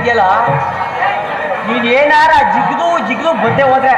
ಇದೆಯಲ್ಲ? ನೀನ್ ಏನಾರ ಜಿಗ್ದು ಜಿಗ್ದು ಬದ್ದೆ ಹೋದ್ರೆ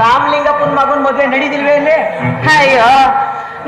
ರಾಮಲಿಂಗಪ್ಪನ ಮಗನ್ ಮದ್ವೆ ನಡೀದಿಲ್ವೇ ಇಲ್ಲಿ? ಅಯ್ಯೋ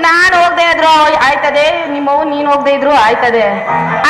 ನಾನ್ ಹೋಗ್ದೆ ಇದ್ರು ಆಯ್ತದೆ ನಿಮ್ಮವ್ ನೀನ್ ಹೋಗ್ದೆ ಇದ್ರು ಆಯ್ತದೆ.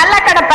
ಅಲ್ಲ ಕಣಪ್ಪ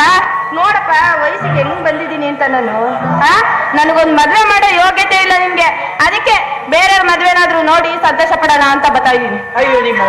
ನೋಡಪ್ಪ ವಯಸ್ಸಿಗೆ ಹೆಂಗ್ ಬಂದಿದ್ದೀನಿ ಅಂತ ನಾನು? ಆ? ನನಗೊಂದ್ ಮದ್ವೆ ಮಾಡೋ ಯೋಗ್ಯತೆ ಇಲ್ಲ ನಿಮ್ಗೆ. ಅದಕ್ಕೆ ಬೇರೆಯವ್ರ ಮದ್ವೆನಾದ್ರೂ ನೋಡಿ ಸಂತೋಷ ಪಡೋಣ ಅಂತ ಬರ್ತಾ ಇದೀನಿ ಅಯ್ಯೋ ನಿಮ್ಮ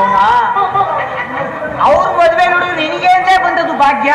ಅವ್ರ ಮದ್ವೆ ನೋಡಿ ನಿನಗೆ ಅಂದ್ರೆ ಬಂದದ್ದು ಭಾಗ್ಯ?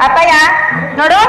ಅಪ್ಪಯ್ಯ ನೋಡು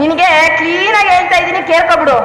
ನಿನಗೆ ಕ್ಲೀನ್ ಆಗಿ ಹೇಳ್ತಾ ಇದ್ದೀನಿ ಕೇಳ್ಕೊಬಿಡು.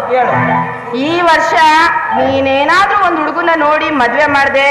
ಈ ವರ್ಷ ನೀನೇನಾದ್ರೂ ಒಂದು ಹುಡುಗನ ನೋಡಿ ಮದ್ವೆ ಮಾಡ್ದೆ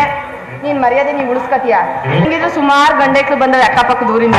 ನೀನ್ ಮರ್ಯಾದೆ ನೀನ್ ಉಳಿಸ್ಕತೀಯ? ಹಿಂಗಿದ್ರು ಸುಮಾರು ಗಂಡಕ್ಳು ಬಂದ ಅಕ್ಕಪಕ್ಕ ದೂರಿಂದ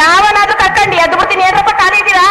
ಯಾವನಾದ್ರೂ ಕರ್ಕಂಡಿ ಎದ್ದು ಬಿಡ್ತೀನಿ ಏನಪ್ಪ ಕಾಲಿದ್ದೀರಾ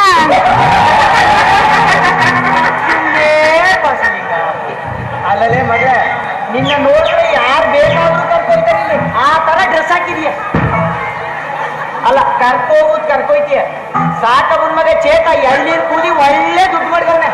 ನಿನ್ನ ನೋಡಿದ್ರೆ ಕರ್ಕೋಗುದ್ ಕರ್ಕೊಯ್ತೀಯ. ಸಾಕ ಮಗ ಚೇತ ಎಳ್ಳೀರ್ ಕೂದಿ ಒಳ್ಳೆ ದುಡ್ಡು ಮಾಡ್ಕೊಂಡೆ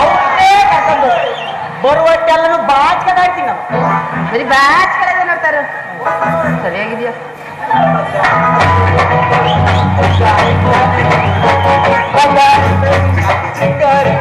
ಅವತ್ತೇ ಕರ್ಕೊಂಡು ಬರುವಟ್ಟೆಲ್ಲನು ಬಾಚ್ಕದಾಡ್ತೀನಿ ನಾವು ಬರೀ ಬ್ಯಾಚ್ ಕಡೆ ನೋಡ್ತಾರ ಸರಿಯಾಗಿದೆಯಾ? ಚಿಂಗಾರಿ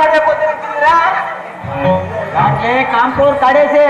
ಮಾಡ್ಬೇಕು ಅಂತ ನಿಂತಿದ್ದೀರಾ ಯಾಕೆ? ಕಾಂಪೌಂಡ್ ಕಡೆಸೆ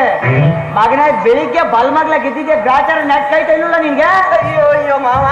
ಮಗನ ಬೆಳಿಗ್ಗೆ ಬಲ್ ಮಗ್ಲ ಗೆದ್ದಿದ್ದೆ ಬ್ರಾಚಾರ ನೆಟ್ ಕೈ ಇಲ್ಲ ನಿನ್ಗೆ. ಅಯ್ಯೋ ಅಯ್ಯೋ ಮಾವ.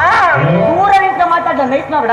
ದೂರ ನಿಂತ ಮಾತಾಡ ನೈಟ್ ನೋಡ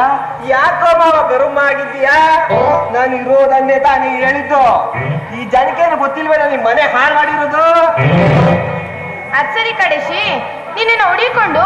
ಯಾಕೋ ಮಾವ ಗರುಮ ಆಗಿದ್ದೀಯಾ? ನಾನು ಇರೋದನ್ನೇ ತಾನೇ ಹೇಳಿದ್ದು. ಈ ಜನಕ್ಕೆ ಗೊತ್ತಿಲ್ವೇನ ನಿಮ್ ಮನೆ ಹಾಳು ಮಾಡಿರೋದು? ಅದ್ ಸರಿ ಕಡೇಶಿ. ನಿನ್ನ ಹುಡಿಕೊಂಡು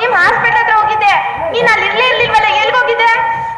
ನಿಮ್ ಹಾಸ್ಪಿಟಲ್ ಹತ್ರ ಹೋಗಿದ್ದೆ. ನೀನ್ ಅಲ್ಲಿ ಇರ್ಲೇ ಇರ್ಲಿಲ್ವಲ್ಲ ಎಲ್ಲಿ ಹೋಗಿದ್ದೆ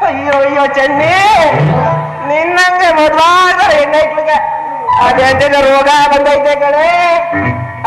ಅಯ್ಯೋ ಅಯ್ಯೋ ಚೆನ್ನಿ. ಹೆಣ್ಣೈಕ್ಳಿಗೆ ಅದೆಂತಿನ ರೋಗ ಬಂದೈತೆ ಕಡೆ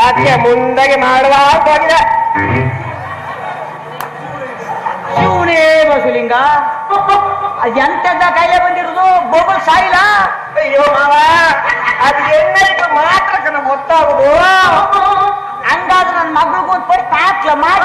ಅದಕ್ಕೆ ಮುಂದಾಗಿ ಮಾಡುವ ಹೋಗಿದೆ. ಶಿವನೇ ಬಸಲಿಂಗ? ಎಂತೆಂತ ಕಾಯಿಲೆ ಬಂದಿರೋದು? ಬೋಬಲ್ ಸಾಯಿಲ್ಲ ಅಯ್ಯೋ ಮಾವ ಅದು ಹೆಣ್ಣೈಕ್ಳು ಮಾತ್ರ ಕಣ ಗೊತ್ತಾಗುದು. ಹಂಗಾದ್ರೆ ನನ್ನ ಮಗಳು ಕೂತ್ಕೊಂಡು ಪಡಿ ತಾಕ್ಲ ಮಾಡ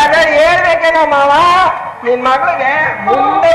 ಅದ ಹೇಳ್ಬೇಕೇನೋ ಮಾವ. ನಿನ್ ಮಗಳಿಗೆ ಮುಂದೆ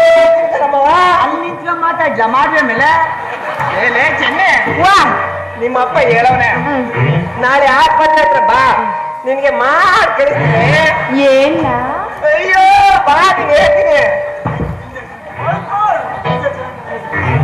ಮಾವ. ಅಲ್ಲಿ ನಿಂತ್ಕೊಂಡ್ ಮಾತಾಡ್ಲ ಮಾಡ್ವೆ ಮೇಲೆ ಏನೇ ಚೆನ್ನೆ. ವಾ. ನಿಮ್ಮಪ್ಪ ಹೇಳವನೆ. ನಾಳೆ ಆಸ್ಪತ್ರೆ ಹತ್ರ ಬಾ. ನಿನ್ಗೆ ಮಾಡ್ ಕಳಿಸ್ತೀನಿ. ಏನ ಅಯ್ಯೋ ಬಾ ನೀನ್ ಹೇಳ್ತೀನಿ.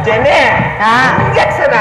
ಚೆನ್ನೆ ಇಂಜೆಕ್ಷನ್?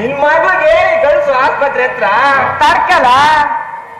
ನಿನ್ ಮಗಳಿಗೆ ಕಳಿಸು ಆಸ್ಪತ್ರೆ ಹತ್ರ? ತರ್ಕಲ್ಲ.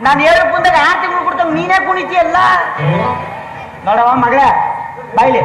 ನಾನು ಹೇಳಕ್ ಬಂದಾಗ ಆರು ತಿಂಗಳು ಕೊಡ್ತಾವ ನೀನೇ ಕುಣಿತೀಯಲ್ಲ? ನೋಡವ ಮಗಳ ಬಾಯ್ಲಿ.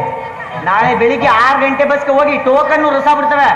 ನಾಳೆ ಬೆಳಿಗ್ಗೆ ಆರು ಗಂಟೆ ಬಸ್ಗೆ ಹೋಗಿ ಟೋಕನ್ನು ರಸ ಬಿಡ್ತವೆ.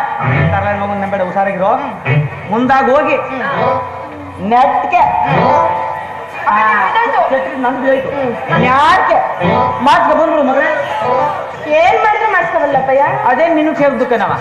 ನಂಬೇಡ ಹುಷಾರಾಗಿರೋ. ಮುಂದಾಗ ಹೋಗಿ ನೆಟ್ಗೆ. ನಂದು ಹೋಯ್ತು ಯಾಕೆ ಮಾತ್ಗೆ ಬಂದ್ಬಿಡು ಮಗಳೇ. ಅದೇ ನಿನ್ನ ಕೇಳ್ದು ಕಣವ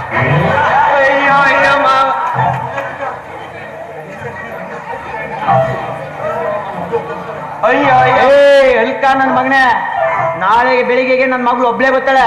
ಅಯ್ಯೋ ಏ ಅಲ್ಕ ನನ್ ಮಗನೇ ನಾಳೆ ಬೆಳಿಗ್ಗೆಗೆ ನನ್ನ ಮಗಳು ಒಬ್ಳೆ ಬರ್ತಾಳೆ.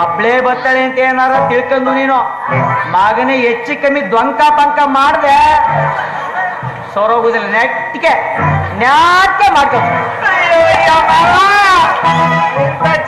ಒಬ್ಳೆ ಬರ್ತಾಳೆ ಅಂತ ಏನಾರ ತಿಳ್ಕೊಂಡು ನೀನು. ಮಗನೇ ಹೆಚ್ಚು ಕಮ್ಮಿ ದ್ವಂಕ ಪಂಕ ಮಾಡ್ದೆ. ಸೊರೋಗುದಿಲ್ಲ ನೆಟ್ಟಿಗೆ ನ್ಯಾಕೆ ಮಾಡ್ಕೊ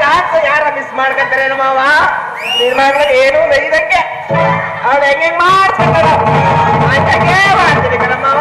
ಚಾನ್ಸ್ ಯಾರ ಮಿಸ್ ಮಾಡ್ಕೊತಾರೇನು ಮಾವ? ನಿನ್ ಏನೂ ನೈದಂಗೆ ಅವ್ಳು ಹೆಂಗೆ ಮಾಡ್ತಾರೆ ಮಾಡ್ತೀನಿ ಕಣ ಮಾವ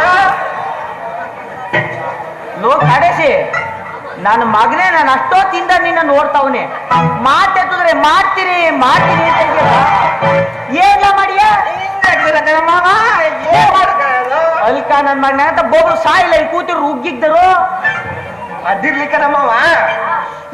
ಕಡೆಸಿ ನನ್ನ ಮಗನೇ ನಾನು ಅಷ್ಟೊತ್ತಿಂದ ನಿನ್ನ ನೋಡ್ತಾವನೆ. ಮಾತೆತ್ತಿದ್ರೆ ಮಾಡ್ತೀನಿ ಮಾಡ್ತೀನಿ. ಏನ ಮಾಡಿಯ? ಅಲ್ಕ ನನ್ನ ಮಗನ ಅಂತ ಬೋಬ್ರು ಸಾಯಿಲ್ಲ ಈ ಕೂತಿರು ಉಗ್ಗಿದ್ದರು ಅದಿರ್ಲಿಕ್ಕ ನಮ್ಮವ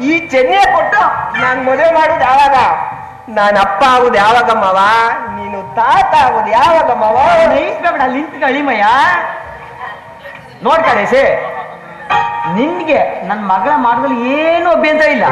ಈ ಚೆನ್ನೆ ಕೊಟ್ಟು ನಾನ್ ಮದುವೆ ಮಾಡುದು ಯಾವಾಗ? ನಾನು ಅಪ್ಪ ಆಗುದು ಯಾವಾಗಮ್ಮವ ನೀನು ತಾತ ಆಗುದು ಯಾವಾಗ ಮವ? ನಿಂತ್ಬೇಡ ನಿಂತ್ಕ ಅಳಿಮಯ್ಯ ಸೇ ನಿನ್ಗೆ ನನ್ನ ಮಗಳ ಮಾಡೋದ್ರಲ್ಲಿ ಏನು ಅಭ್ಯಂತರ ಇಲ್ಲ.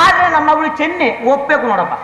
ಆದ್ರೆ ನಮ್ಮ ಮಗಳು ಚೆನ್ನೆ ಒಪ್ಬೇಕು ನೋಡಪ್ಪ.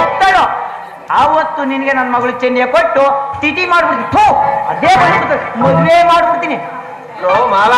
ಒಪ್ತಾಳೋ? ಆವತ್ತು ನಿನ್ಗೆ ನನ್ನ ಮಗಳು ಚೆನ್ನೆ ಕೊಟ್ಟು ತಿಟಿ ಮಾಡ್ಬಿಡ್ತೀನಿ. ಥೂ ಅದೇ ಮದುವೆ ಮದ್ವೆ ಮಾಡ್ಬಿಡ್ತೀನಿ. ಮಾಲಾ ಮಾವ.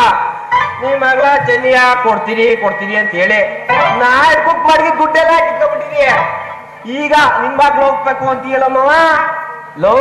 ಚೆನ್ನಿಯ ಕೊಡ್ತೀನಿ ಕೊಡ್ತೀನಿ ಅಂತ ಹೇಳಿ ನಾ ಬುಕ್ ಮಾಡಿ ದುಡ್ಡೆಲ್ಲ ಕಿತ್ಕೊಂಡ್ಬಿಟ್ಟಿದೀಯ ಈಗ ನಿನ್ ಹೋಗ್ಬೇಕು ಅಂತ ಹೇಳಮ್ಮ ಲೋ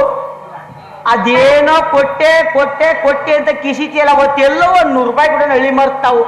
ಅದೇನೋ ಕೊಟ್ಟೆ ಕೊಟ್ಟೆ ಕೊಟ್ಟೆ ಅಂತ ಕಿಸಿತಿಯಲ್ಲ ಅವತ್ತೆಲ್ಲೋ ಒಂದ್ ನೂರು ರೂಪಾಯಿ ಕೂಡ ಹಳ್ಳಿ ಮರ್ತಾವು.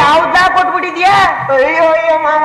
ಯಾವ್ದಾ ಕೊಟ್ಬಿಟ್ಟಿದ್ಯಾ? ಅಯ್ಯೋ ಅಯ್ಯೋ ಮಾವ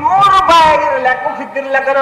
ನೂರು ರೂಪಾಯಿ ಲೆಕ್ಕ ಸಿಕ್ಕಿರ್ಲ ಕಣ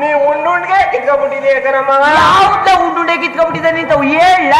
ನೀ ಉಂಡುಂಡ್ಗೆ ಕಿತ್ಕೊಂಡ್ಬಿಟ್ಟಿದೀಯ ಕಣ ಮಾವ ಯಾವ್ದ ಉಂಡುಂಡೆ ಕಿತ್ಕೊಂಡ್ಬಿಟ್ಟಿದ್ದ ನೀ ತಾವು ಹೇಳ.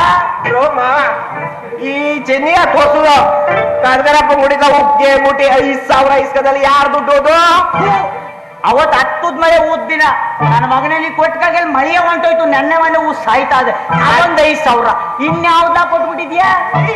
ಮಾವ ಈ ಚೆನ್ನಿಯ ತೋರ್ಸುದು ಕರ್ದರಪ್ಪ ಮುಡಿದ ಉಕ್ಕೆ ಮುಟ್ಟಿ ಐದ್ ಸಾವಿರ ಇಸ್ಕದಲ್ಲಿ ಯಾರು ದುಡ್ಡು ಹೋದು ಅವತ್ ಹತ್ತದ ಮಳೆ ಊದ್ದಿನ ನನ್ನ ಮಗನಲ್ಲಿ ಕೊಟ್ಟಾಗ ಮಳೆಯ ಹೊಂಟೋಯ್ತು ನೆನ್ನೆ ಮನೆ ಊ ಸಾಯ್ತಾ ಇದೆ. ಅದೊಂದ್ ಐದು ಸಾವಿರ. ಇನ್ಯಾವ್ದ ಕೊಟ್ಬಿಟ್ಟಿದ್ಯಾ?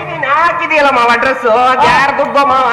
ನೀನ್ ಹಾಕಿದೀಯಲ್ಲ ಮಾವ ಡ್ರೆಸ್ ಯಾರ್ ದುಡ್ಡು ಮಾವ?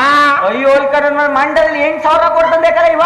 ಅಯ್ಯೋ ಇಲ್ಲಿ ಕಡೆ ಮಂಡಲಲ್ಲಿ ಎಂಟ್ ಸಾವಿರ ಕೊಡ್ತಂದೇಕಲ್ಲ ಇವ?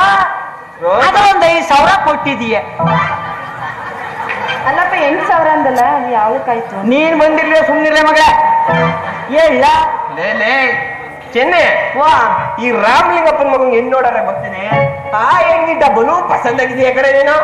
ಅದೊಂದ್ ಐದ್ ಸಾವಿರ ಕೊಟ್ಟಿದೀಯ. ಅಲ್ಲಪ್ಪ ಎಂಟು ಸಾವಿರ ಅಂದಲ್ಲ ಅದು ಯಾವ್ದಕ್ಕಾಯ್ತು? ನೀನ್ ಬಂದಿರ್ಲಿ ಸುಮ್ನಿರ್ಲೆ ಮಗಳ? ಏ ಲೇ ಲೇ. ಚೆನ್ನೆ? ವಾ. ಈ ರಾಮಲಿಂಗಪ್ಪನ ಮಗನ್ ಹೆಣ್ಣು ನೋಡಾರ ಗೊತ್ತೇನೆ ಆ ಹೆಣ್ಣಿದ್ದ ಬಲು ಪಸಂದಾಗಿದೆಯಾ ಕಡೆ ನೀನು.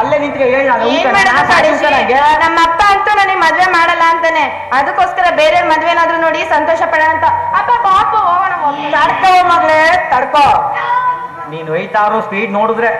ಅಲ್ಲೇ ನಿಂತ್ರೆ ನಮ್ಮಪ್ಪ ಏನ್ ಮಾಡೋದು ಸಾಡಿಸಿ? ನಮ್ಮ ಅಪ್ಪ ಅಂತೂ ನನಗೆ ಮದ್ವೆ ಮಾಡಲ್ಲ ಅಂತಾನೆ. ಅದಕ್ಕೋಸ್ಕರ ಬೇರೆ ಮದ್ವೆ ಏನಾದ್ರು ನೋಡಿ ಸಂತೋಷ ಪಡೋಣ ಅಂತ. ಅಪ್ಪ ಬಾಪ ಹೋಗೋಣ. ತಡ್ಕೋ ಮಗಳೇ ತಡ್ಕೋ. ನೀನ್ ಒಯ್ತಾರೋ ಸ್ಪೀಡ್ ನೋಡಿದ್ರೆ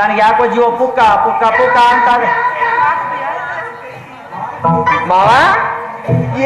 ನನಗೆ ಯಾಕೋ ಜೀವ ಪುಕ್ಕ ಪುಕ್ಕ ಪುಕ್ಕ ಅಂತಾರೆ ಮಾವ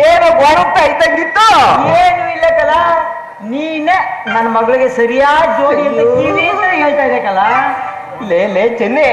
ಏನು ಗೋರಪ್ಪ ಇದ್ದಂಗಿತ್ತು? ಏನು ಇಲ್ಲ ಕಲ. ನೀನೇ ನನ್ನ ಮಗಳಿಗೆ ಸರಿಯಾದ ಜೋಡಿ ಅಂತ ಅಂತ ಹೇಳ್ತಾ ಇದೆ ಕಲ ಲೇ ಲೇ ಚೆನ್ನೆ.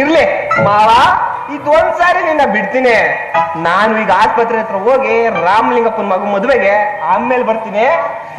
ಇರ್ಲಿ. ಮಾವ ಇದೊಂದ್ ಸಾರಿ ನಿನ್ನ ಬಿಡ್ತೀನಿ. ನಾನು ಈಗ ಆಸ್ಪತ್ರೆ ಹತ್ರ ಹೋಗಿ ರಾಮಲಿಂಗಪ್ಪನ ಮಗು ಮದುವೆಗೆ ಆಮೇಲೆ ಬರ್ತೀನಿ.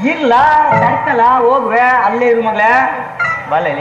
ಇಲ್ಲ ಸರ್ಕಲ್ಲ ಹೋಗ್ವೆ ಅಲ್ಲೇ ಇರು ಮಗಳೇ. ಬಲ್ಲೇ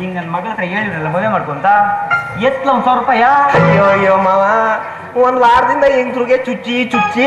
ಈಗ ನನ್ನ ಮಗಳ ಹತ್ರ ಹೇಳಿದ್ರಲ್ಲ ಮದುವೆ ಮಾಡ್ಕೊಂತ? ಎತ್ಲ ಒಂದ್ ಸಾವಿರ ರೂಪಾಯ? ಅಯ್ಯೋ ಅಯ್ಯೋ ಮಾವ. ಒಂದ್ ವಾರದಿಂದ ಹೆಂಗ್ಸ್ರಿಗೆ ಚುಚ್ಚಿ ಚುಚ್ಚಿ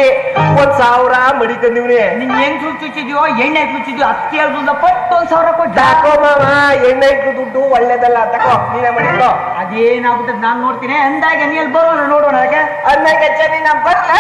ಒಂದ್ ಸಾವಿರ ಮಡಿಕಂದಿವ್ನಿ ನಿನ್ ಹೆಂಗ್ ಚುಚ್ಚಿದ್ಯೋ ಎಣ್ಣೆ ಚುಚ್ಚಿದ್ಯೋ ಅಕ್ಕಿ ಹೇಳ್ದ ಪಟ್ಟು ಒಂದ್ ಸಾವಿರ ಕೊಟ್ಟ. ಯಾಕೋ ಮಾವ ಎಣ್ಣೆ ಇಟ್ಟು ದುಡ್ಡು ಒಳ್ಳೇದಲ್ಲ ತಕೋ ನೀನೇ ಮಾಡಿಕೋ. ಅದೇನಾಗ್ಬಿಟ್ಟದ್ ನಾನ್ ನೋಡ್ತೀನಿ. ಅಂದಾಗ ನೀಲ್ ಬರೋಣ ನೋಡೋಣ ಅದಕ್ಕೆ. ಅಂದಾಗ ಚೆನ್ನಿ ನಾ ಬರ್ಲ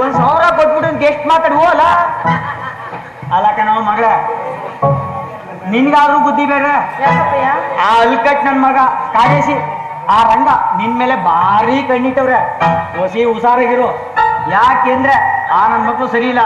ಒಂದ್ ಸಾವಿರ ಕೊಟ್ಬಿಟ್ಟು ಗೆಸ್ಟ್ ಮಾತಾಡಿ ಅಲ್ಲ ಅಲ್ಲ ಕಣ ಮಗಳ ನಿನ್ಗಾದ್ರೂ ಬುದ್ಧಿ ಬೇಡ ಯಾಕಪ್ಪಯ್ಯ? ಆ ಅಲ್ಕಟ್ ನನ್ ಮಗ ಕಾಗೇಶಿ ಆ ರಂಗ ನಿನ್ ಮೇಲೆ ಭಾರಿ ಕಣ್ಣಿಟ್ಟವ್ರೆ. ಹೊಸಿ ಹುಷಾರಾಗಿರು. ಯಾಕೆಂದ್ರೆ ಆ ನನ್ ಮಕ್ಳು ಸರಿ ಇಲ್ಲ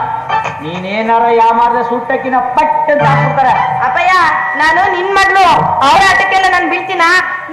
ನೀನೇನಾರ ಯಾ ಮಾಡಿದ್ರೆ ಸುಟ್ಟಕ್ಕಿನ ಪಟ್ಟ ಅಂತ ಹಾಕ್ಬಿಡ್ತಾರೆ. ಅಪ್ಪಯ್ಯ ನಾನು ನಿನ್ ಮಗಳು. ಅವ್ರ ಆಟಕ್ಕೆಲ್ಲ ನಾನು ಬೀಳ್ತೀನ?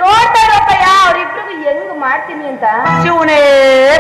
ನೋಡ್ತಾ ಅಪ್ಪಯ್ಯ ಅವ್ರಿಬ್ರಿಗೂ ಹೆಂಗ್ ಮಾಡ್ತೀನಿ ಅಂತ. ಶಿವನೇ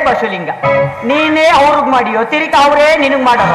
ಬಸಲಿಂಗ. ನೀನೇ ಅವ್ರಿಗೆ ಮಾಡಿಯೋ ತಿರುಗಿ ಅವರೇ ನಿನಗ್ ಮಾಡೋ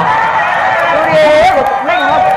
ಇವ್ರೇ ಗೊತ್ತು. ನಂಗ್ ಗೊತ್ತು.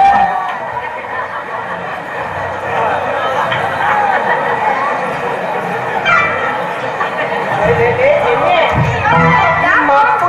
ನಿಮ್ಮ ಅಪ್ಪು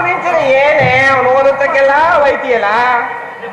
ನಿಂತಿನ ಏನೇ ಅವನು ಓದೋದಕ್ಕೆಲ್ಲ ಒಯ್ತಿಯಲ್ಲ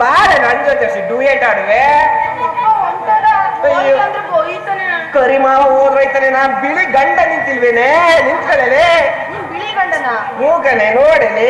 ಬಾರ ನನ್ ಜೊತೆ ಡ್ಯೂಯೇಟ್ ಆಡುವೆ. ಕರಿಮಾವ ಓದ್ರೈತಾನೆ ನಾ ಬಿಳಿ ಗಂಡ ನಿಂತಿಲ್ವೇನೆ ನಿಂತ್ಕೊಳ್ಳಲೆ. ಮೂಗನೆ ನೋಡಲೆ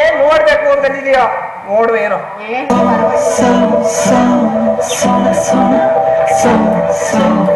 ಏನ್? ನೋಡ್ಬೇಕು ಅಂತ ಇದೆಯೋ? ನೋಡುವ ಏನೋ? so, so, so, so, so.